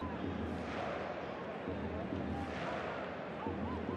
Come on.